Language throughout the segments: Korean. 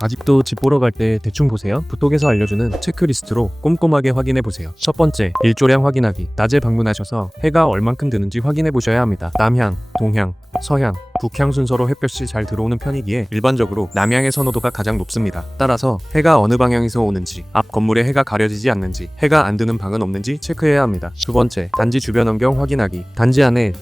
아직도 집 보러 갈 때 대충 보세요. 부톡에서 알려주는 체크리스트로 꼼꼼하게 확인해 보세요. 첫 번째, 일조량 확인하기. 낮에 방문하셔서 해가 얼만큼 드는지 확인해 보셔야 합니다. 남향, 동향, 서향, 북향 순서로 햇볕이 잘 들어오는 편이기에 일반적으로 남향의 선호도가 가장 높습니다. 따라서 해가 어느 방향에서 오는지, 앞 건물에 해가 가려지지 않는지, 해가 안 드는 방은 없는지 체크해야 합니다. 두 번째, 단지 주변 환경 확인하기. 단지 안에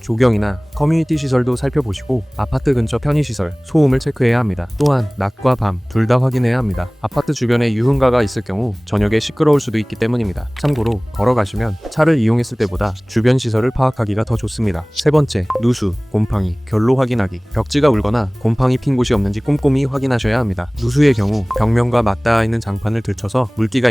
조경이나 커뮤니티 시설도 살펴보시고 아파트 근처 편의시설, 소음을 체크해야 합니다. 또한 낮과 밤 둘 다 확인해야 합니다. 아파트 주변에 유흥가가 있을 경우 저녁에 시끄러울 수도 있기 때문입니다. 참고로 걸어가시면 차를 이용했을 때보다 주변 시설을 파악하기가 더 좋습니다. 세 번째, 누수, 곰팡이, 결로 확인 하기. 벽지가 울거나 곰팡이 핀 곳이 없는지 꼼꼼히 확인하셔야 합니다. 누수의 경우 벽면과 맞닿아 있는 장판을 들쳐서 물기가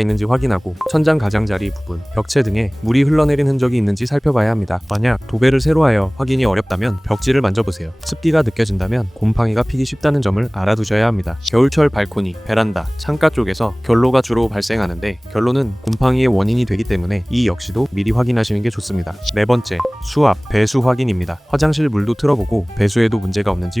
있는지 확인하고 천장 가장자리 부분, 벽체 등에 물이 흘러내린 흔적이 있는지 살펴봐야 합니다. 만약 도배를 새로 하여 확인이 어렵다면 벽지를 만져보세요. 습기가 느껴진다면 곰팡이가 피기 쉽다는 점을 알아두셔야 합니다. 겨울철 발코니, 베란다, 창가 쪽에서 결로가 주로 발생하는데 결로는 곰팡이의 원인이 되기 때문에 이 역시도 미리 확인하시는 게 좋습니다. 네 번째, 수압, 배수 확인입니다. 화장실 물도 틀어보고 배수에도 문제가 없는지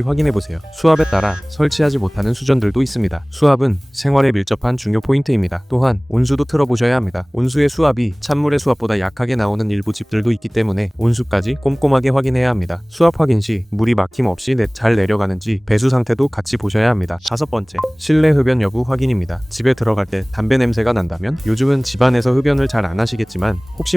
확인해 보세요. 수압에 따라 설치하지 못하는 수전들도 있습니다. 수압은 생활에 밀접한 중요 포인트입니다. 또한 온수도 틀어보셔야 합니다. 온수의 수압이 찬물의 수압보다 약하게 나오는 일부 집들도 있기 때문에 온수까지 꼼꼼하게 확인해야 합니다. 수압 확인 시 물이 막힘 없이 내- 잘 내려가는지 배수 상태도 같이 보셔야 합니다. 다섯 번째, 실내 흡연 여부 확인입니다. 집에 들어갈 때 담배 냄새가 난다면 요즘은 집안에서 흡연을 잘 안 하시겠지만 혹시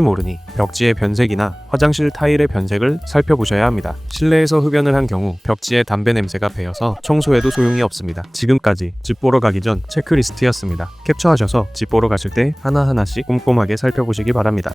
모르니 벽지의 변색이나 화장실 타일의 변색을 살펴보셔야 합니다. 실내에서 흡연을 한 경우 벽지에 담배 냄새가 배어서 청소해도 소용이 없습니다. 지금까지 집 보러 가기 전 체크리스트였습니다. 캡처하셔서 집 보러 가실 때 하나하나씩 꼼꼼하게 살펴보시기 바랍니다.